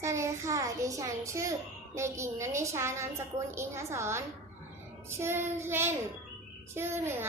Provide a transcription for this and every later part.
สวัสดีค่ะ ดิฉันชื่อเล็กอิงนันทิชานามสกุลอินทศร ชื่อเล่น ชื่อเหนือ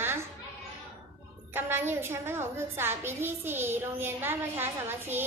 กำลังอยู่ชั้นประถมศึกษาปีที่ 4 โรงเรียนบ้านประชาสามัคคี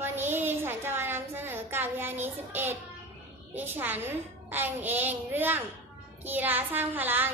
วันนี้ดิฉันจะมานำเสนอกาบยานี11 ดิฉันแต่งเองเรื่องกีฬาสร้างพลัง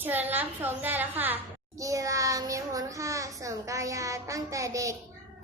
เชิญรับชมได้แล้วค่ะ กีฬามีคุณค่าเสริมกายาตั้งแต่เด็ก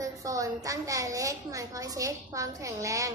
ฝึกฝนตั้งแต่เล็กหมันคอยเช็คความแข็งแรง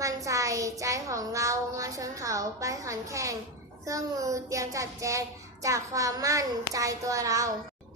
มันใส่ใจของเรามาชนเขาไปขันแข่ง เครื่องมือเตรียมจัดแจงจากความมั่นใจตัวเรา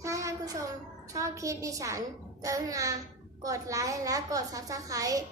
ถ้าท่านผู้ชมชอบคลิปดิฉันกรุณากดไลค์และกดซับสไครต์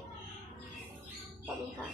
ขอบคุณค่ะ